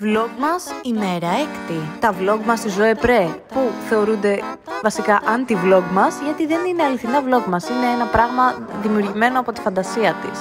Vlogmas ημέρα έκτη. Τα vlogmas στη Ζωέ Πρέ που θεωρούνται βασικά anti-vlogmas γιατί δεν είναι αληθινά vlogmas. Είναι ένα πράγμα δημιουργημένο από τη φαντασία της.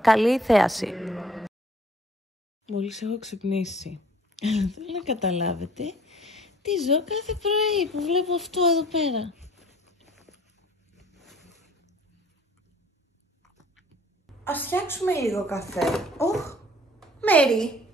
Καλή θέαση. Μόλις έχω ξυπνήσει. Θέλω να καταλάβετε τι ζω κάθε πρωί που βλέπω αυτό εδώ πέρα. Ας φτιάξουμε λίγο καφέ. Οχ, Μέρι,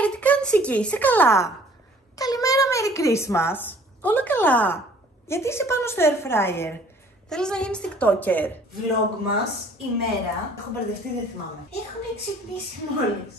Μέρι, τι κάνεις εκεί, είσαι καλά; Καλημέρα, Merry Christmas. Όλα καλά; Γιατί είσαι πάνω στο air fryer; Θέλεις να γίνεις tiktoker; Vlog μας, ημέρα. Έχω μπερδευτεί, δεν θυμάμαι. Έχουμε ξυπνήσει μόλις.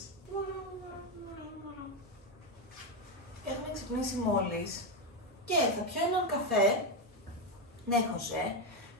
Έχουμε ξυπνήσει μόλις. Και θα πιω έναν καφέ. Ναι, Χωσέ.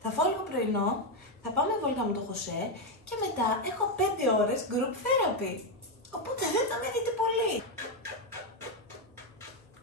Θα φάω λίγο πρωινό. Θα πάμε βόλτα με το Χωσέ. Και μετά έχω 5 ώρες group therapy. Οπότε δεν θα με δείτε πολύ.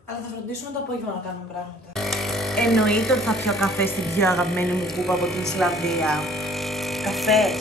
Αλλά θα φροντίσουμε το απόγευμα να κάνουμε πράγματα. Εννοείται ότι θα πιω καφέ στην πιο αγαπημένη μου κούπα από την Ισλανδία. Καφές.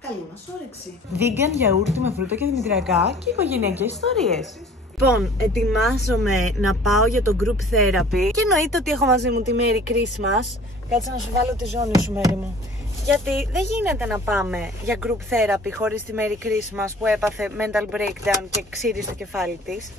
Καλή μας όρεξη. Vegan γιαούρτι με φρούτα και δημητριακά και οικογενειακές ιστορίες. Λοιπόν, ετοιμάζομαι να πάω για το group therapy και εννοείται ότι έχω μαζί μου τη Merry Christmas. Κάτσε να σου βάλω τη ζώνη σου, Μέρη μου. Γιατί δεν γίνεται να πάμε για group therapy χωρίς τη Merry Christmas που έπαθε mental breakdown και ξύρι στο κεφάλι της.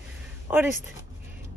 Ορίστε.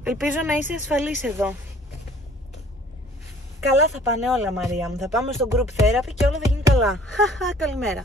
Ελπίζω να είσαι ασφαλής εδώ. Καλά θα πάνε όλα Μαρία μου. Θα πάμε στο group therapy και όλα θα γίνει καλά. Χαχα, καλημέρα.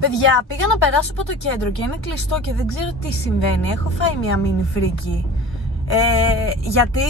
Παιδιά, πήγα να περάσω από το κέντρο και είναι κλειστό και δεν ξέρω τι συμβαίνει. Έχω φάει μια μίνι φρίκη. Ε, γιατί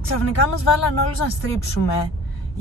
ξαφνικά μας βάλαν όλους να στρίψουμε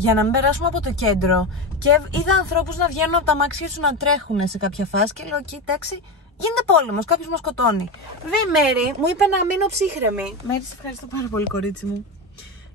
για να μην περάσουμε από το κέντρο και είδα ανθρώπους να βγαίνουν από τα μάξια τους να τρέχουν σε κάποια φάση και λέω κοίταξε γίνεται πόλεμος, κάποιος μας σκοτώνει. Βέβαια η Μέρη μου είπε να μείνω ψύχρεμη. Μέρη, σε ευχαριστώ πάρα πολύ κορίτσι μου.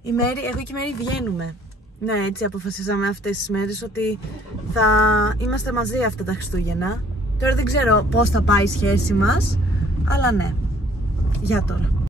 Η Μέρη, εγώ και η Μέρη βγαίνουμε. Ναι, έτσι αποφασίσαμε αυτές τις μέρες ότι θα είμαστε μαζί αυτά τα Χριστούγεννα. Τώρα δεν ξέρω πώς θα πάει η σχέση μας, αλλά ναι. Για τώρα.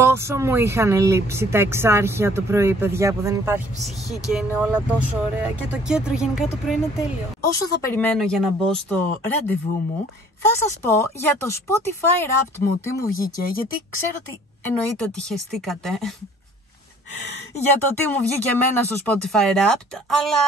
Πόσο μου είχαν λείψει τα εξάρχεια το πρωί, παιδιά, που δεν υπάρχει ψυχή και είναι όλα τόσο ωραία. Και το κέντρο γενικά το πρωί είναι τέλειο. Όσο θα περιμένω για να μπω στο ραντεβού μου, θα σας πω για το Spotify Wrapped μου, τι μου βγήκε, γιατί ξέρω ότι εννοείται ότι χεστήκατε για το τι μου βγήκε εμένα στο Spotify Wrapped, αλλά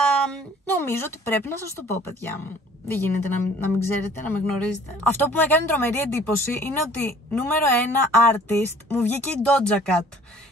νομίζω ότι πρέπει να σας το πω, παιδιά μου. Δεν γίνεται να, να μην ξέρετε, να με γνωρίζετε. Αυτό που με κάνει τρομερή εντύπωση είναι ότι νούμερο ένα artist μου βγήκε η Doja Cat.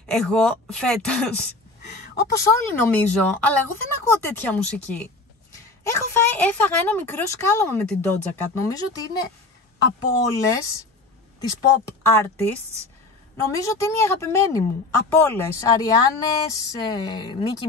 Εγώ φέτος, όπως όλοι νομίζω, αλλά εγώ δεν ακούω τέτοια μουσική. Έχω φάει, έφαγα ένα μικρό σκάλαμα με την Doja Cat. Νομίζω ότι είναι από όλες τις pop artists, νομίζω ότι είναι η αγαπημένη μου. Από όλες. Αριάνες, ε, Νίκη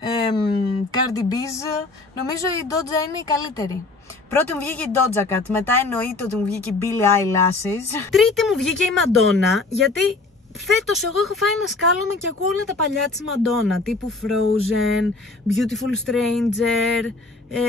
Μινάζες, Cardi B's, νομίζω η Doja είναι η καλύτερη. Πρώτη μου βγήκε η Doja Cat, μετά εννοείται ότι μου βγήκε η Billie Eyelashes. Τρίτη μου βγήκε η Madonna, γιατί φέτος εγώ έχω φάει ένα σκάλωμα και ακούω όλα τα παλιά της Madonna, τύπου Frozen, Beautiful Stranger, ε,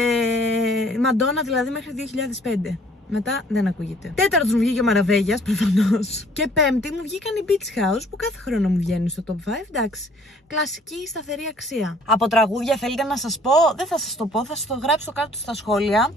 Madonna δηλαδή μέχρι 2005. Μετά δεν ακούγεται. Τέταρτος μου βγήκε ο Μαραβέγιας, προφανώς. Και πέμπτη μου βγήκαν οι Beach House που κάθε χρόνο μου βγαίνουν στο top 5. Εντάξει. Κλασική σταθερή αξία. Από τραγούδια θέλετε να σας πω, δεν θα σας το πω, θα σας το γράψω κάτω στα σχόλια.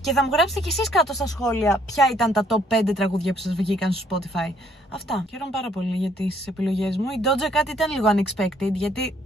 Και θα μου γράψετε κι εσείς κάτω στα σχόλια ποια ήταν τα top 5 τραγούδια που σας βγήκαν στο Spotify. Αυτά. Χαίρομαι πάρα πολύ για τις επιλογές μου. Η Doja κάτι ήταν λίγο unexpected γιατί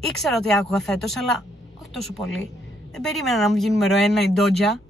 ήξερα ότι άκουγα φέτος, αλλά όχι τόσο πολύ. Δεν περίμενα να μου γίνει νούμερο 1 η Doja.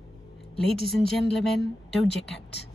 Ladies and gentlemen, Doja Cat.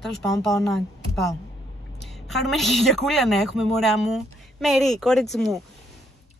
Τέλος πάντων, πάω να πάω. Χαρούμενη Κυριακούλα να έχουμε, μωρά μου. Μέρι, κόριτσι μου.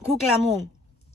Κούκλα μου.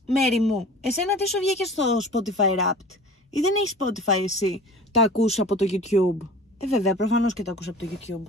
Μέρι μου. Εσένα τι σου βγήκε στο Spotify Wrapped; Ή δεν έχεις Spotify εσύ; Τα ακούς από το YouTube; Ε, βέβαια, προφανώς και τα ακούς από το YouTube.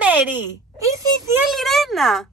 Μέρι, ήρθε η θεία Λιρένα.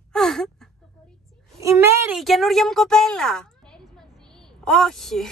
η Μέρι, η καινούργια μου κοπέλα. Όχι.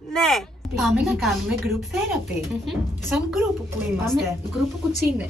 Ναι. Πάμε να κάνουμε group therapy. Σαν group που είμαστε. Πάμε γκρουπ κουτσίνε.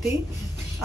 Τι;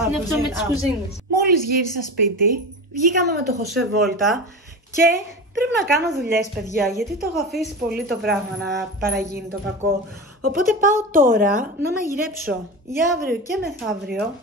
Είναι αυτό με τις κουζίνες. Μόλις γύρισα σπίτι, βγήκαμε με το Χωσέ Βόλτα και πρέπει να κάνω δουλειές παιδιά, γιατί το έχω αφήσει πολύ το πράγμα να παραγίνει το κακό. Οπότε πάω τώρα να μαγειρέψω για αύριο και μεθαύριο,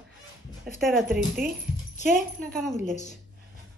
Δευτέρα Τρίτη και να κάνω δουλειές.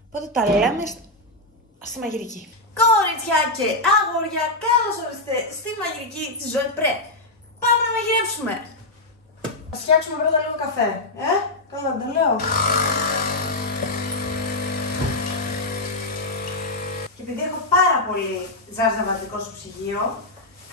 Οπότε τα λέμε στη μαγειρική. Κοριτσιά και αγόρια, καλώς ορίστε ονειρική της ζωή πρέ. Πάμε να μαγειρέψουμε. Α φτιάξουμε πρώτα λίγο καφέ. Ε, καλά δεν λέω. Και επειδή έχω πάρα πολύ ζαρζαβατικό στο ψυγείο,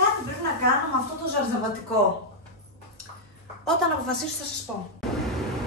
κάτι πρέπει να κάνω με αυτό το ζαρζαβατικό. Όταν αποφασίσω θα σας πω.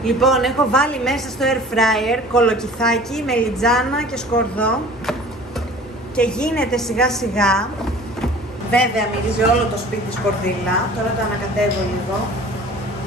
Λοιπόν, έχω βάλει μέσα στο air fryer κολοκυθάκι, μελιτζάνα και σκορδό και γίνεται σιγά σιγά. Βέβαια μυρίζει όλο το σπίτι της σκορδίλα, τώρα το ανακατεύω λίγο.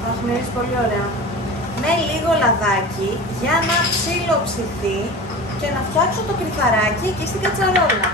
Αχ, μυρίζει πολύ ωραία. Με λίγο λαδάκι για να ψιλοψηθεί και να φτιάξω το κρυθαράκι εκεί στην κατσαρόλα.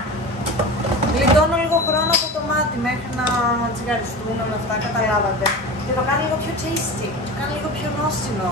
Γλιτώνω λίγο χρόνο από το μάτι μέχρι να τσιγαριστούν όλα αυτά, καταλάβατε. Και το κάνω λίγο πιο tasty, το κάνω λίγο πιο νόστιμο.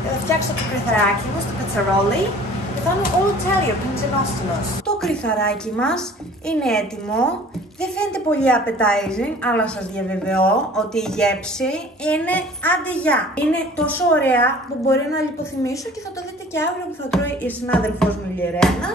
Και θα φτιάξω το κρυθαράκι μου στο κατσαρόλι και θα είναι όλο τέλειο, νόστιμος. Το κρυθαράκι μας είναι έτοιμο. Δεν φαίνεται πολύ appetizing, αλλά σας διαβεβαιώ ότι η γεύση είναι αντιγιά. Είναι τόσο ωραία που μπορεί να λιποθυμίσω και θα το δείτε και αύριο που θα τρώει η συνάδελφός μου η Λιερένα.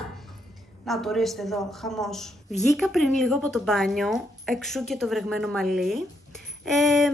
Να το ορίστε εδώ, χαμός. Βγήκα πριν λίγο από το μπάνιο, εξού και το βρεγμένο μαλλί. Ε,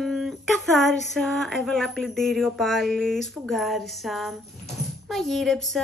καθάρισα, έβαλα πλυντήριο πάλι, σφουγγάρισα, μαγείρεψα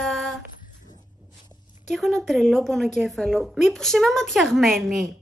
και έχω ένα τρελό πονοκέφαλο. Μήπως είμαι ματιαγμένη;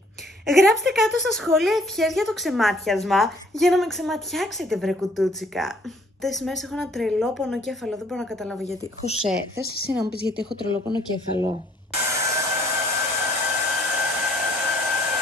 Γράψτε κάτω στα σχόλια ευχές για το ξεμάτιασμα για να με ξεματιάξετε βρε κουτούτσικα. Τέσσερις μέρες έχω ένα τρελό πονοκέφαλο, δεν μπορώ να καταλάβω γιατί. Χωσέ, θες εσύ να μου πεις γιατί έχω τρελό πονοκέφαλο;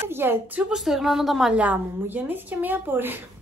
παιδιά, έτσι όπως στεγνώνω τα μαλλιά μου, μου γεννήθηκε μία απορία.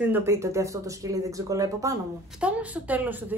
Συνειδητοποιείτε ότι αυτό το σκυλί δεν ξεκολλάει από πάνω μου. Φτάνουμε στο τέλος του 2021,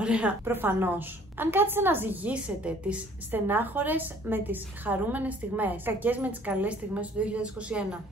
ωραία. Προφανώς. Αν κάτσετε να ζυγίσετε τις στενάχωρες με τις χαρούμενες στιγμές, κακές με τις καλές στιγμές του 2021,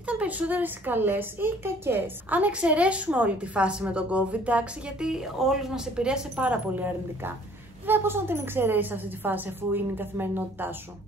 ήταν περισσότερες οι καλές ή οι κακές; Αν εξαιρέσουμε όλη τη φάση με τον COVID, εντάξει, γιατί όλους μας επηρέασε πάρα πολύ αρνητικά. Βέβαια, πώς να την εξαιρέσεις αυτή τη φάση αφού είναι η καθημερινότητά σου;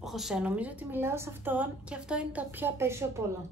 Ο Χωσέ νομίζω ότι μιλάω σε αυτόν και αυτό είναι το πιο απέσιο από όλα.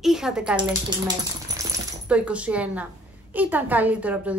Είχατε καλές στιγμές το 21. Ήταν καλύτερο από το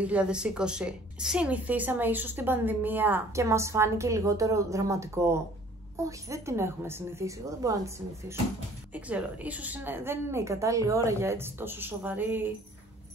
2020. Συνηθίσαμε ίσως την πανδημία και μας φάνηκε λιγότερο δραματικό. Όχι, δεν την έχουμε συνηθίσει. Εγώ δεν μπορώ να τη συνηθίσω. Δεν ξέρω. Ίσως είναι, δεν είναι η κατάλληλη ώρα για έτσι τόσο σοβαρή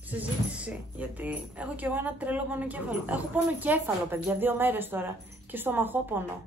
συζήτηση. Γιατί έχω κι εγώ ένα τρελό πονοκέφαλο. Έχω πονοκέφαλο, παιδιά, δύο μέρες τώρα. Και στο μαχόπονο.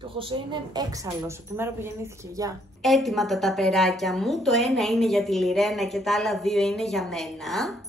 Το Χωσέ είναι έξαλλος από τη μέρα που γεννήθηκε. Γεια. Έτοιμα τα ταπεράκια μου. Το ένα είναι για τη Λιρένα και τα άλλα δύο είναι για μένα.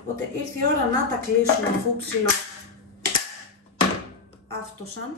Οπότε ήρθε η ώρα να τα κλείσουμε αφού ψηλό αυτοσαν.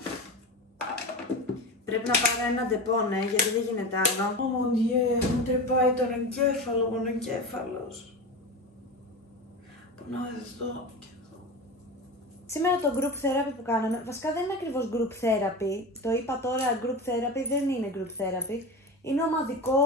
Πρέπει να πάρω ένα ντεπώνε γιατί δεν γίνεται άλλο. Ω, oh, yeah, μου τρεπάει τον εγκέφαλο, ο εγκέφαλος. Πονάω εδώ. Σήμερα το group therapy που κάναμε, βασικά δεν είναι ακριβώς group therapy, το είπα τώρα group therapy, δεν είναι group therapy, είναι ομαδικό,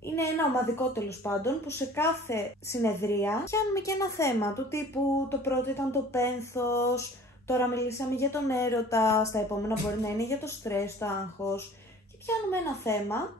είναι ένα ομαδικό τέλος πάντων που σε κάθε συνεδρία πιάνουμε και ένα θέμα του τύπου το πρώτο ήταν το πένθος, τώρα μιλήσαμε για τον έρωτα, στα επόμενα μπορεί να είναι για το στρες, το άγχος. Και πιάνουμε ένα θέμα,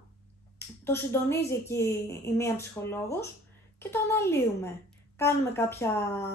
το συντονίζει εκεί η μία ψυχολόγος και το αναλύουμε κάνουμε κάποια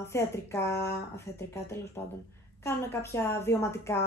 θεατρικά, αθεατρικά τέλος πάντων, κάνουμε κάποια βιωματικά.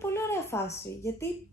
Πολύ ωραία φάση, γιατί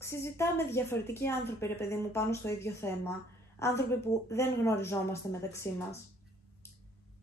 συζητάμε διαφορετικοί άνθρωποι, ρε παιδί μου, πάνω στο ίδιο θέμα. Άνθρωποι που δεν γνωριζόμαστε μεταξύ μας,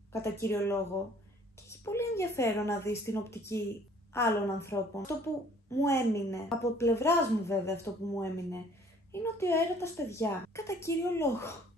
κατά κύριο λόγο. Και έχει πολύ ενδιαφέρον να δεις την οπτική άλλων ανθρώπων. Αυτό που μου έμεινε, από πλευράς μου βέβαια αυτό που μου έμεινε, είναι ότι ο έρωτας παιδιά, κατά κύριο λόγο,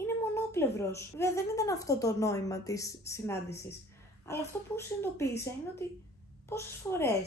είναι μονόπλευρος. Βέβαια δεν ήταν αυτό το νόημα της συνάντησης. Αλλά αυτό που συνειδητοποίησα είναι ότι πόσες φορές,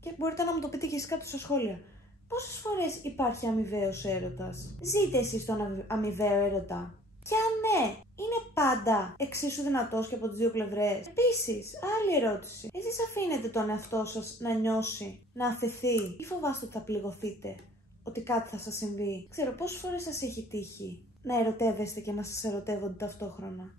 και μπορείτε να μου το πείτε και εσείς κάτω στα σχόλια, πόσες φορές υπάρχει αμοιβαίος έρωτας; Ζείτε εσείς τον αμοιβαίο έρωτα; Και αν ναι, είναι πάντα εξίσου δυνατός και από τις δύο πλευρές. Επίσης, άλλη ερώτηση. Εσείς αφήνετε τον εαυτό σας να νιώσει, να αφαιθεί; Ή φοβάστε ότι θα πληγωθείτε, ότι κάτι θα σας συμβεί; Ξέρω πόσες φορές σας έχει τύχει να ερωτεύεστε και να σας ερωτεύονται ταυτόχρονα.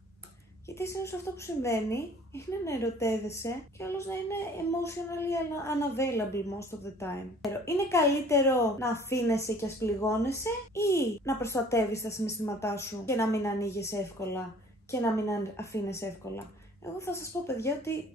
Γιατί συνήθως αυτό που συμβαίνει είναι να ερωτεύεσαι και όλος να είναι emotionally unavailable most of the time. Είναι καλύτερο να αφήνεσαι και ας πληγώνεσαι ή να προστατεύεις τα συναισθήματά σου και να μην ανοίγεσαι εύκολα και να μην αφήνεσαι εύκολα. Εγώ θα σας πω παιδιά ότι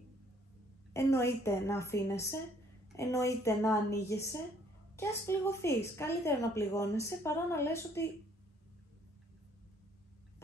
εννοείται να αφήνεσαι, εννοείται να ανοίγεσαι, και ας πληγωθείς. Καλύτερα να πληγώνεσαι παρά να λες ότι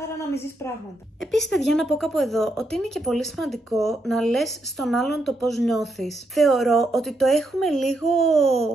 παρά να μην ζεις πράγματα. Επίσης, παιδιά, να πω κάπου εδώ ότι είναι και πολύ σημαντικό να λες στον άλλον το πώς νιώθεις. Θεωρώ ότι το έχουμε λίγο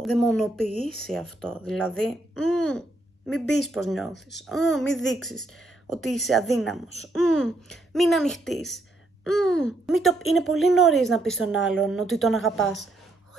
δαιμονοποιήσει αυτό. Δηλαδή, μ, μην πεις πώς νιώθεις, μ, μην δείξεις ότι είσαι αδύναμος, μ, μην ανοιχτείς. Mm, το... Είναι πολύ νωρίς να πεις στον άλλον ότι τον αγαπάς.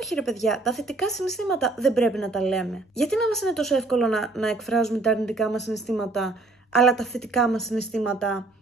Όχι ρε παιδιά, τα θετικά συναισθήματα δεν πρέπει να τα λέμε. Γιατί να μας είναι τόσο εύκολο να, να εκφράζουμε τα αρνητικά μας συναισθήματα αλλά τα θετικά μας συναισθήματα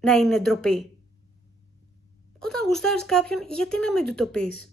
να είναι ντροπή. Όταν γουστάρεις κάποιον, γιατί να μην του το πεις;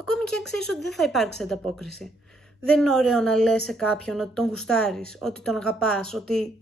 Ακόμη και αν ξέρεις ότι δεν θα υπάρξει ανταπόκριση. Δεν είναι ωραίο να λες σε κάποιον ότι τον γουστάρεις, ότι τον αγαπάς, ότι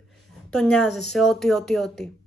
τον νοιάζεσαι, ότι, ότι, ότι.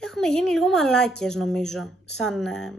Έχουμε γίνει λίγο μαλάκες νομίζω, σαν ε,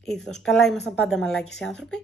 ήθος. Καλά ήμασταν πάντα μαλάκες οι άνθρωποι,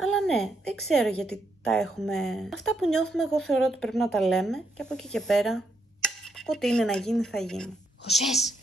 αλλά ναι, δεν ξέρω γιατί τα έχουμε... Αυτά που νιώθουμε εγώ θεωρώ ότι πρέπει να τα λέμε και από εκεί και πέρα Ό,τι είναι να γίνει θα γίνει. Χωσές,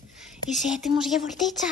είσαι έτοιμος για βολτίτσα;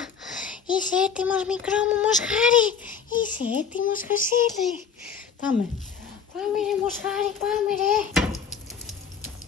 Είσαι έτοιμος μικρό μου μοσχάρι; Είσαι έτοιμος Χασίλη; Πάμε. Πάμε ρε μοσχάρι, πάμε ρε.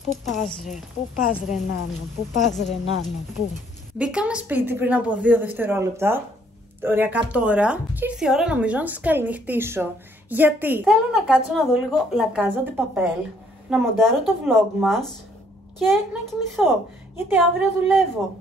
Πού πας ρε, πού πας ρε Νάνο, πού πας ρε Νάνο, πού; Μπήκαμε σπίτι πριν από δύο δευτερόλεπτα, οριακά τώρα, και ήρθε η ώρα νομίζω να σας καληνυχτήσω. Γιατί; Θέλω να κάτσω να δω λίγο Λακάζα Παπέλ, να μοντάρω το vlog μας και να κοιμηθώ. Γιατί αύριο δουλεύω.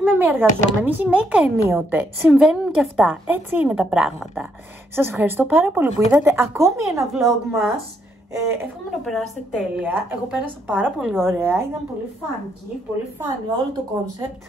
Είμαι μια εργαζόμενη γυναίκα ενίοτε. Συμβαίνουν και αυτά. Έτσι είναι τα πράγματα. Σας ευχαριστώ πάρα πολύ που είδατε ακόμη ένα vlog μας. Ε, εύχομαι να περάσετε τέλεια. Εγώ πέρασα πάρα πολύ ωραία. Ήταν πολύ funky, πολύ funny όλο το concept.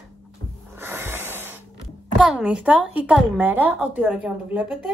Καληνύχτα ή καλημέρα, ό,τι ώρα και να το βλέπετε.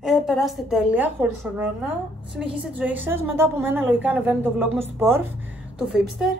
Ε, περάστε τέλεια, χωρίς χρόνο. Συνεχίστε τη ζωή σας. Μετά από μένα λογικά ανεβαίνει το vlog μας του Porf του Fipster.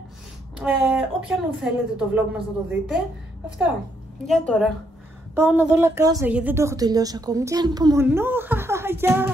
Ε, όποιον θέλετε το vlog μας να το δείτε. Αυτά. Για τώρα. Πάω να δω λακάζα γιατί δεν το έχω τελειώσει ακόμη και ανυπομονώ. Γεια!